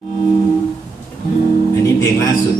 อันนี้เพลงล่าสุด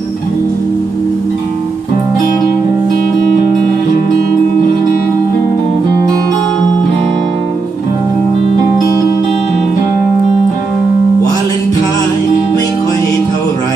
วาเลนไทน์ไม่ค่อยเท่าไร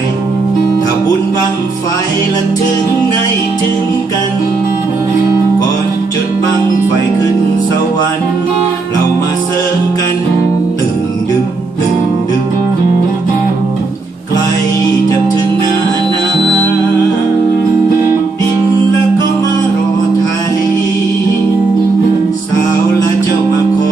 ถ้าบุญบังไฟและถึง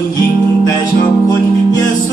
คนหญิงแต่ชอบคนยาโส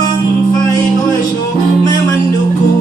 บังไฟโอ้ยโชว์แม้มันดูโก้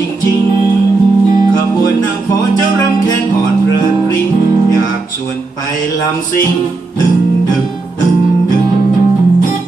จริงๆ ขบวนนางฟ้อนเจ้ารำแคนอ่อนเริดริงอยากชวนไปลำซิงตึงดึกตึงดึก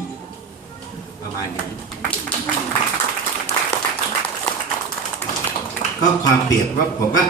ประมาณนี้ก็ความเปรียบว่าผมก็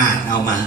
อ่านเอามา